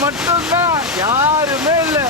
மட்டும்தான் யாருமே இல்லை.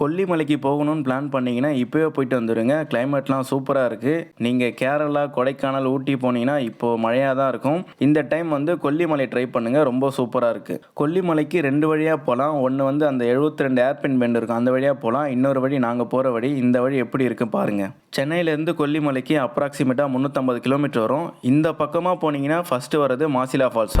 கொல்லிமலைக்கு போகணும்னு பிளான் பண்ணீங்கன்னா இப்போவே போயிட்டு வந்துடுங்க கிளைமேட்லாம் சூப்பராக இருக்குது நீங்கள் கேரளா கொடைக்கானல் ஊட்டி போனீங்கன்னா இப்போது மழையாக தான் இருக்கும். இந்த டைம் வந்து கொல்லிமலை ட்ரை பண்ணுங்கள் ரொம்ப சூப்பராக இருக்குது கொல்லிமலைக்கு ரெண்டு வழியாக போகலாம் ஒன்று வந்து அந்த 72 ரெண்டு ஏர்பின் பெண்ட் இருக்கும். அந்த வழியாக போகலாம் இன்னொரு வழி நாங்கள் போகிற வழி இந்த வழி எப்படி இருக்குது பாருங்கள் சென்னையிலேருந்து கொல்லிமலைக்கு அப்ராக்சிமேட்டாக முந்நூற்றம்பது கிலோமீட்டர் வரும். இந்த பக்கமாக போனீங்கன்னா ஃபஸ்ட்டு வர்றது மாசிலா ஃபால்ஸ்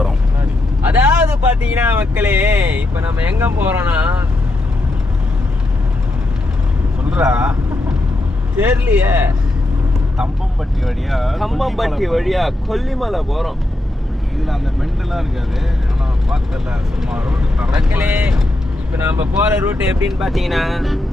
வரும். அதாவது பார்த்தீங்கன்னா மக்களே இப்போ நம்ம எங்கே போகிறோன்னா சொல்றா? தெரியலையே. தம்பம்பட்டி வழியா கம்பம்பட்டி வழியா கொல்லிமலை போறோம். இதுல அந்த பெண்டெல்லாம் இருக்காது. ஆனா பார்த்தல சும்மா ரோடு மக்களே இப்ப நாம போற ரூட் எப்படின்னு பாத்தீங்கன்னா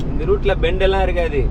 இந்த ரூட்ல பெண்ட் எல்லாம் இருக்காது.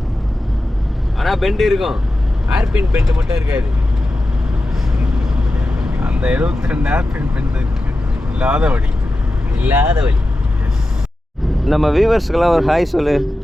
ஆனா பெண்ட் இருக்கும். ஆர்பின் பெண்ட் மட்டும் இருக்காது. அந்த 72 ரெண்டு ஏர்பின் பெண்ட் இருக்கு. இல்லாத வழி. இல்லாத வழி. நம்ம வியூவர்ஸ்க்கெல்லாம் ஒரு ஹாய் சொல்லு.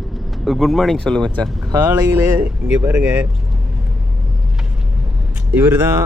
குட் மார்னிங் சொல்லு மச்சான் காலையில் இங்கே பாருங்க. இவர் தான்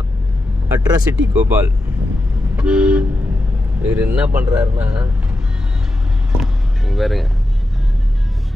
அட்ராசிட்டி கோபால் இவர் என்ன பண்ணுறாருன்னா இங்கே பாருங்க.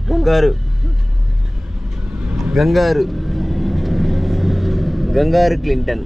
கங்காரு. கங்காரு. கங்காரு கிளின்டன்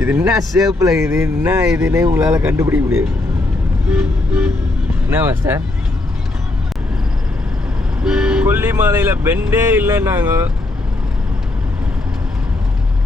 இது என்ன ஷேப்பில் இது? என்ன இதுன்னே உங்களால் கண்டுபிடிக்க முடியாது. என்ன மாஸ்டர் கொல்லிமலையில் பெண்டே இல்லைன்னாங்க.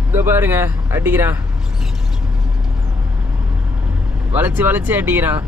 இதோ பாருங்க அடிக்கிறான். வளைச்சு வளைச்சு அடிக்கிறான்.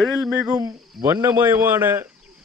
எழில் மிகும் வண்ணமயமான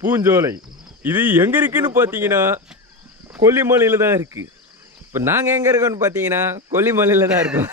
பூஞ்சோலை. இது எங்க இருக்குன்னு பார்த்தீங்கன்னா கொல்லிமலையில தான் இருக்கு. இப்போ நாங்கள் எங்க இருக்கோம்னு பார்த்தீங்கன்னா கொல்லிமலையில தான் இருக்கோம்.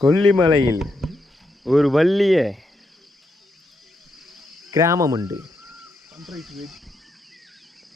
கொல்லிமலையில் ஒரு வள்ளிய கிராமம் உண்டு.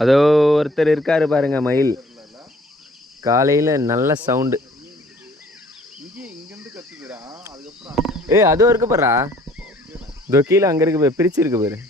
அதோ ஒருத்தர் இருக்காரு பாருங்க மயில். காலையில் நல்ல சவுண்டு. ஏய் அதுவும் இருக்கு பாரா இதோ கீழே அங்கே இருக்கு பாரு பிரிச்சு இருக்கு பாரு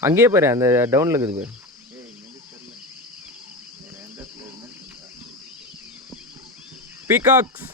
அங்கேயே பாரு அந்த டவுன்ல இருக்குது பாரு. பீகாக்ஸ்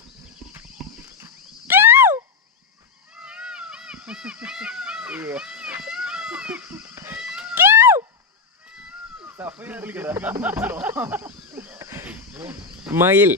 மயில்.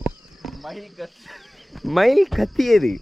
மயில் கத்தியது.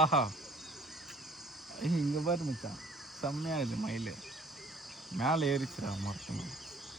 ஆஹா. இங்க பாரு மச்சான். செம்மையா இது மயில். மேலே ஏறிச்சுடா மரத்து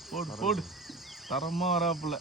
போடு போடு. தரமா வராப்புல.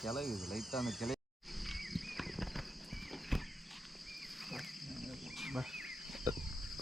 கிளை இது லைட்டா அந்த கிளை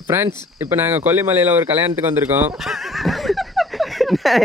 ஃப்ரெண்ட்ஸ் இப்போ நாங்கள் கொல்லிமலையில் ஒரு கல்யாணத்துக்கு வந்திருக்கோம்.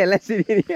எல்லாம் சிரிக்கிறீங்க?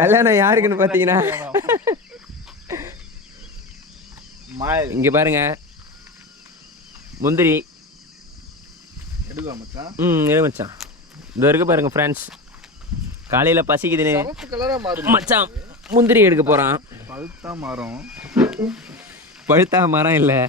கல்யாணம் யாருக்குன்னு பார்த்தீங்கன்னா? மயில் இங்கே பாருங்க. முந்திரி. ம் இரு மச்சான். இது இருக்கு பாருங்க ஃப்ரெண்ட்ஸ் காலையில் பசிக்குதுன்னு. மச்சான் முந்திரி எடுக்க போகிறான் பழுத்தா மாறும். பழுத்தா மரம் இல்லை?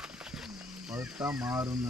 பழுத்தா மாறும்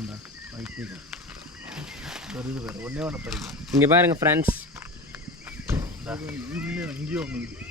இங்கே பாருங்க ஃப்ரெண்ட்ஸ்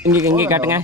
இங்கே இங்கே காட்டுங்க.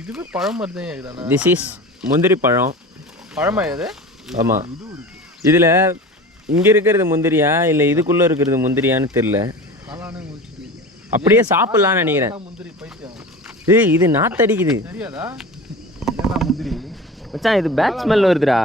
இதுவே பழம் இருக்குதாண்ணா திஸ் இஸ் முந்திரி பழம். பழமா இது? ஆமாம் இதில் இங்கே இருக்கிறது முந்திரியா? இல்லை இதுக்குள்ளே இருக்கிறது முந்திரியான்னு தெரில அப்படியே சாப்பிட்லான்னு நினைக்கிறேன். ஏய் இது நாத்தடிக்குது. மச்சான் இது பேட் ஸ்மெல் வருதுடா.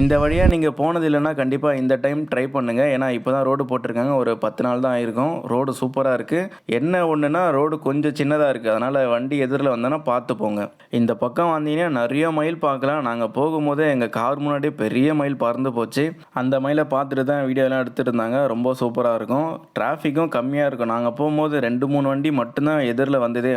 இந்த வழியாக நீங்கள் போனது இல்லைன்னா கண்டிப்பாக இந்த டைம் ட்ரை பண்ணுங்கள் ஏன்னா இப்போ தான் ரோடு போட்டிருக்காங்க. ஒரு பத்து நாள் தான் ஆயிருக்கும். ரோடு சூப்பராக இருக்குது என்ன ஒன்றுனா ரோடு கொஞ்சம் சின்னதாக இருக்குது அதனால் வண்டி எதிரில் வந்தோன்னா பார்த்து போங்க. இந்த பக்கம் வந்தீங்கன்னா நிறைய மயில் பார்க்கலாம். நாங்கள் போகும்போதே எங்கள் கார் முன்னாடி பெரிய மயில் பறந்து போச்சு. அந்த மயிலை பார்த்துட்டு தான் வீடியோலாம் எடுத்துகிட்டு இருந்தாங்க. ரொம்ப சூப்பராக இருக்கும். டிராஃபிக்கும் கம்மியாக இருக்கும். நாங்கள் போகும்போது ரெண்டு மூணு வண்டி மட்டும்தான் எதிரில் வந்ததே.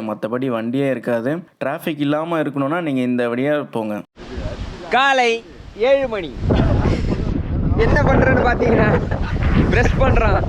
மற்றபடி வண்டியே இருக்காது. டிராஃபிக் இல்லாமல் இருக்கணும்னா நீங்கள் இந்த வழியாக போங்க. காலை ஏழு மணி. என்ன பண்றேன்னு பாத்தீங்கன்னா பிரஷ் பண்றான்.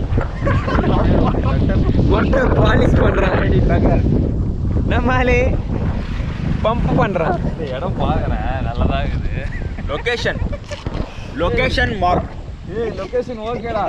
ஒட்டை பாலிஷ் பண்றான். நம்மாலே பம்ப் பண்றான். இடம் பார்க்குறேன். நல்லதாக இருக்குது. லொகேஷன் லொகேஷன் மார்க் ஏய் லொக்கேஷன் ஓகேடா.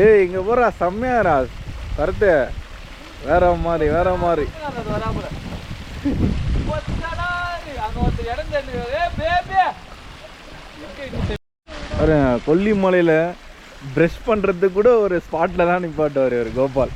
ஏய் இங்க போறா செம்மையாரா கருத்து. வேற மாதிரி வேற மாதிரி. கொல்லிமலையில் கொல்லிமலையில பிரஷ் கூட ஒரு ஸ்பாட்ல தான் நிப்பாட்டுவார் இவர் கோபால்.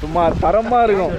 சும்மா தரமா இருக்கும்.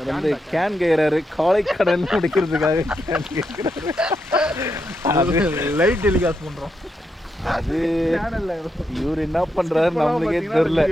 அவர் வந்து கேன் கேக்குறாரு. காலை கடன் முடிக்கிறதுக்காக கேன் அது லைட் டெலிகாஸ்ட் பண்றோம். அது இவர் என்ன பண்றாரு நம்மளுக்கே தெரியல.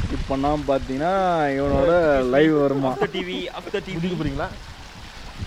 ஸ்கிப் பண்ணாம பார்த்தீங்கன்னா இவனோட லைவ் வருமா? டிவி அப்த டிவி போறீங்களா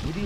சரி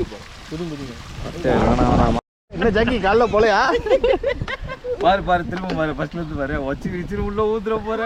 வேணாம் வேணாம் என்ன ஜாக்கி காலைல போலையா? பாரு பாரு திரும்ப பாரு. ஃபர்ஸ்ட்ல இருந்து பாரு. வச்சு வச்சு உள்ள ஊத்துற போற.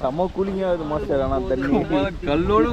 செம்ம கூலிங்கா இருக்கு மாஸ்டர் ஆனா தண்ணி. கல்லோட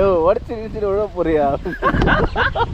ஏ உடச்சு வீசிட்டு விட போறியா?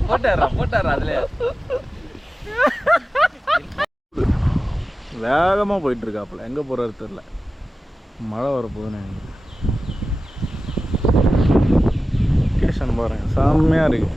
போட்டாரா போட்டாரா அதுல வேகமா போயிட்டு இருக்காப்புல எங்க போறாரு தெரியல. மழை வரப்போகுதுன்னு லொக்கேஷன் பாருங்க. செம்மையா இருக்கு.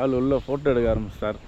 ஆள் உள்ள போட்டோ எடுக்க ஆரம்பிச்சிட்டார்.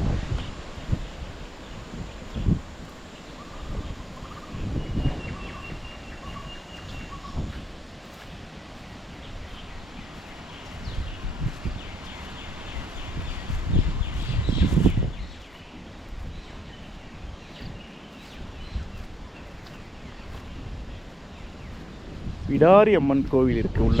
பிடாரி அம்மன் கோவில் இருக்குது உள்ள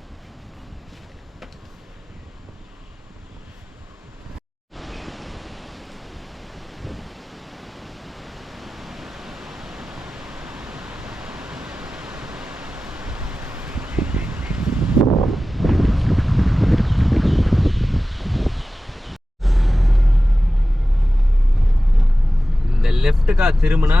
இந்த லெஃப்ட்டுக்கா திரும்பினா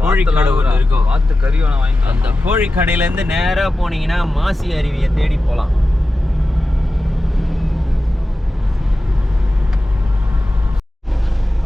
கோழி கடை ஒன்று இருக்கும். வாத்து கறி வேணா வாங்கி அந்த கோழி கடையில இருந்து நேரா போனீங்கன்னா மாசி அருவியை தேடி போலாம்.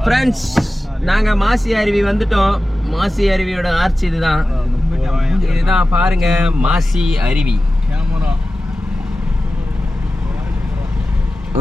ஃப்ரெண்ட்ஸ் நாங்க மாசி அருவி வந்துட்டோம். மாசி அருவியோட ஆர்ச் இதுதான். இதுதான் பாருங்க மாசி அருவி.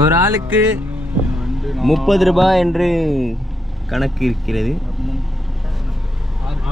ஒரு ஆளுக்கு முப்பது ரூபாய் என்று கணக்கு இருக்கிறது.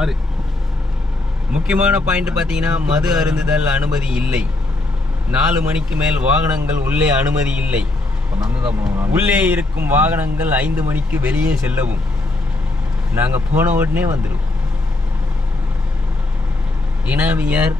ஆறு. முக்கியமான பாயிண்ட் பார்த்தீங்கன்னா மது அருந்துதல் அனுமதி இல்லை. நாலு மணிக்கு மேல் வாகனங்கள் உள்ளே அனுமதி இல்லை. நாங்கள் உள்ளே இருக்கும் வாகனங்கள் ஐந்து மணிக்கு வெளியே செல்லவும். நாங்க போன உடனே வந்துடுவோம் இனாவியர்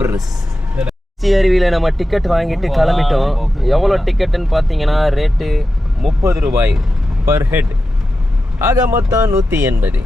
பிரஸ் அருவியில் நம்ம டிக்கெட் வாங்கிட்டு கிளம்பிட்டோம். எவ்வளோ டிக்கெட்டுன்னு பார்த்தீங்கன்னா ரேட்டு முப்பது ரூபாய் பர் ஹெட் ஆக மொத்தம் நூற்றி எண்பது.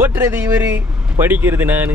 ஓட்டுறது இவரு படிக்கிறது நான்.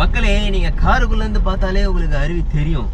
மக்களே நீங்கள் காருக்குள்ளேருந்து பார்த்தாலே உங்களுக்கு அருவி தெரியும்.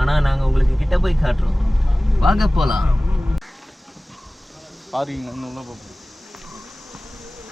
ஆனால் நாங்கள் உங்களுக்கு கிட்ட போய் காட்டுறோம். வாங்க போகலாம் பார்ப்போம்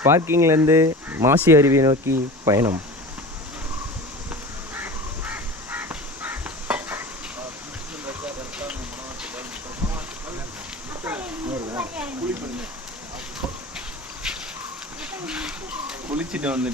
பார்க்கிங்லேருந்து மாசி அருவியை நோக்கி பயணம்.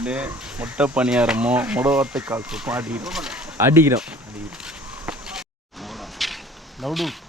வந்துட்டு முட்டை பணியாரமோ முடவார்த்தை கால் சுக்கும் அடிக்கிறோம். அடிக்கிறோம்.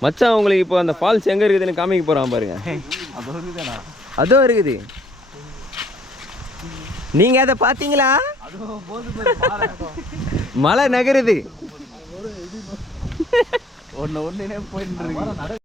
மச்சான் உங்களுக்கு இப்போ அந்த ஃபால்ஸ் எங்கே இருக்குதுன்னு காமிக்க போகிறான் பாருங்க. அது இருக்குதானா அதோ இருக்குது. நீங்கள் அதை பார்த்தீங்களா? மலை நகருது. ஒன்று ஒன்றுனே போயிட்டு இருக்கு.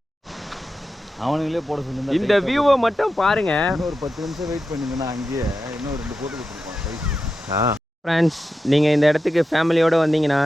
அவனுங்களே போட சொல்லி இந்த வியூவை மட்டும் பாருங்க. இன்னொரு பத்து நிமிஷம் வெயிட் பண்ணிங்கன்னா அங்கேயே இன்னும் ரெண்டு போட்டு கொடுத்துருப்பான் சைஸ் ஆ. ஃப்ரெண்ட்ஸ் நீங்கள் இந்த இடத்துக்கு ஃபேமிலியோடு வந்தீங்கன்னா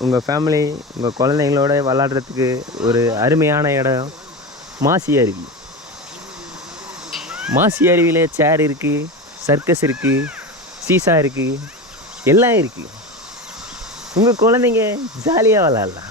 உங்கள் ஃபேமிலி உங்கள் குழந்தைங்களோட விளாட்றதுக்கு ஒரு அருமையான இடம் மாசி அருவி. மாசி அருவியில் சேர் இருக்குது சர்க்கஸ் இருக்குது சீசா இருக்குது எல்லாம் இருக்குது உங்கள் குழந்தைங்க ஜாலியாக விளாட்லாம்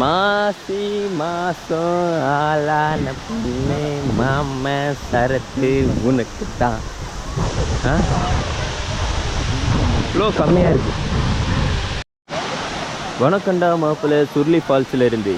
மாசி மாசம் ஆளான பொண்ணு மாம சரத்து உனக்கு தான் இவ்வளோ கம்மியாக இருக்கு. வணக்கண்டா மாப்பிள்ள சுருளி ஃபால்ஸில் இருந்து.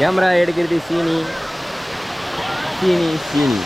கேமரா எடுக்கிறது சீனி. சீனி சீனி.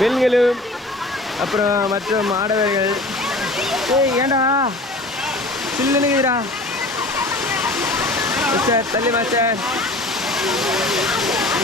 பெண்களும் அப்புறம் மற்றும் மாடவர்கள் ஏய் ஏண்டா? சில்லுனுக்குதுடா மாஸ்டர் தள்ளி மாஸ்டர்.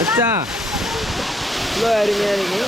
அச்சா இவ்வளோ அருமையாக இருக்கு.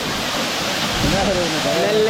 நல்ல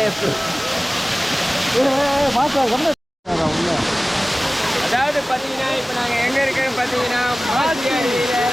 அதாவது பார்த்தீங்கன்னா இப்போ நாங்கள் எங்கே இருக்கேன்னு பார்த்தீங்கன்னா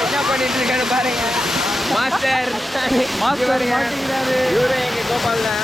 என்ன பண்ணிட்டு இருக்கேன்னு பாருங்க. மாஸ்டர். மாஸ்டர் இவரும் எங்கள் கோபால் தான்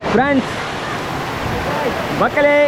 ஃப்ரெண்ட்ஸ் மக்களே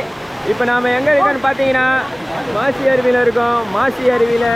இப்போ நாம் எங்கே இருக்கோம்னு பார்த்தீங்கன்னா மாசி அருவியில் இருக்கோம். மாசி அருவியில்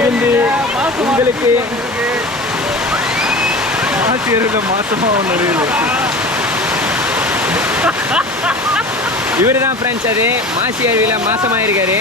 இருந்து உங்களுக்கு இருக்க மாசமா ஒன்று இவர் தான் ஃப்ரெண்ட்ஸ் அது. மாசி அருவியில் மாசமாக இருக்காரு.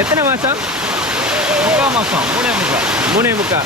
எத்தனை மாதம் முக்கால் மாசம் மூணே முக்கால் மூணே முக்கா.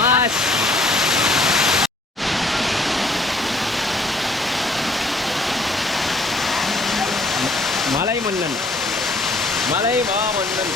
மாஸ். மலை மன்னன் மலை மாமன்னன்.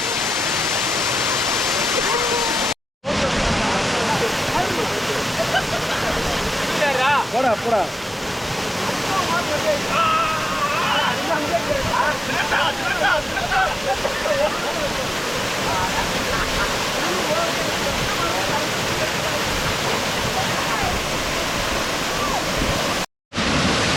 போடா போடா.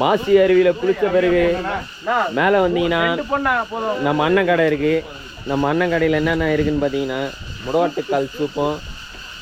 மாசி அருவியில் குளிச்ச பிறகு மேலே வந்தீங்கன்னா நம்ம அண்ணன் கடை இருக்கு. நம்ம அண்ணன் கடையில் என்னென்ன இருக்குன்னு பார்த்தீங்கன்னா முடவாட்டுக்கால் சூப்பம்.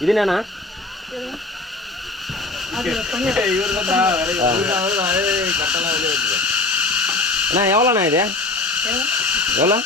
இது என்னண்ணா? அண்ணா எவ்வளோண்ணா இது? எவ்வளோ?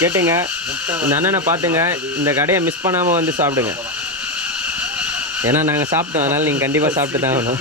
கேட்டுங்க. இந்த அண்ணனை பார்த்துங்க. இந்த கடையை மிஸ் பண்ணாமல் வந்து சாப்பிடுங்க. ஏன்னா நாங்கள் சாப்பிட்டோம். அதனால் நீங்கள் கண்டிப்பாக சாப்பிட்டு தான் ஆகணும்.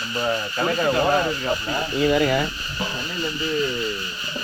நம்ம கடைக்கார ஓனர் இருக்காப்ல. நீங்க பாருங்க. சென்னையிலேருந்து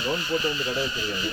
லோன் போட்டு வந்து கடை வச்சிருக்காரு.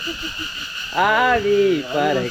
ஆவி பாருங்க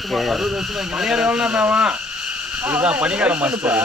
இதுதான் பணியாரம் மாஸ்டர்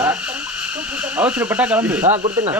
அவசரப்பட்டா கிளம்பு. ஆ கொடுத்துண்ணா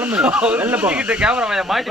கேமரா மாட்டி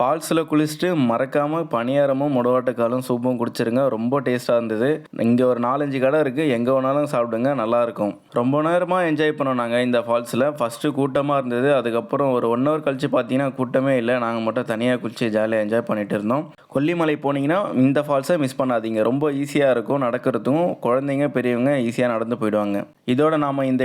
ஃபால்ஸில் குளிச்சுட்டு மறக்காமல் பணியாரமும் முடவாட்டக்காலும் சூப்பும் குடிச்சிருங்க. ரொம்ப டேஸ்ட்டாக இருந்தது. இங்கே ஒரு நாலஞ்சு கடை இருக்குது எங்கே வேணாலும் சாப்பிடுங்க. நல்லாயிருக்கும் ரொம்ப நேரமாக என்ஜாய் பண்ணோம் நாங்கள் இந்த ஃபால்ஸில். ஃபஸ்ட்டு கூட்டமாக இருந்தது. அதுக்கப்புறம் ஒரு ஒன் ஹவர் கழிச்சு பார்த்தீங்கன்னா கூட்டமே இல்லை. நாங்கள் மட்டும் தனியாக குளிச்சு ஜாலியாக என்ஜாய் பண்ணிகிட்டு இருந்தோம். கொல்லிமலை போனீங்கன்னா இந்த ஃபால்ஸை மிஸ் பண்ணாதீங்க. ரொம்ப ஈஸியாக இருக்கும் நடக்கிறதுக்கும் குழந்தைங்க பெரியவங்க ஈஸியாக நடந்து போயிடுவாங்க. இதோட நாம் இந்த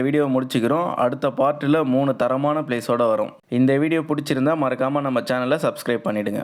வீடியோ முடிச்சுக்கிறோம். அடுத்த பார்ட்டில் மூணு தரமான பிளேஸோடு வரும். இந்த வீடியோ பிடிச்சிருந்தா மறக்காமல் நம்ம சேனலை சப்ஸ்கிரைப் பண்ணிவிடுங்க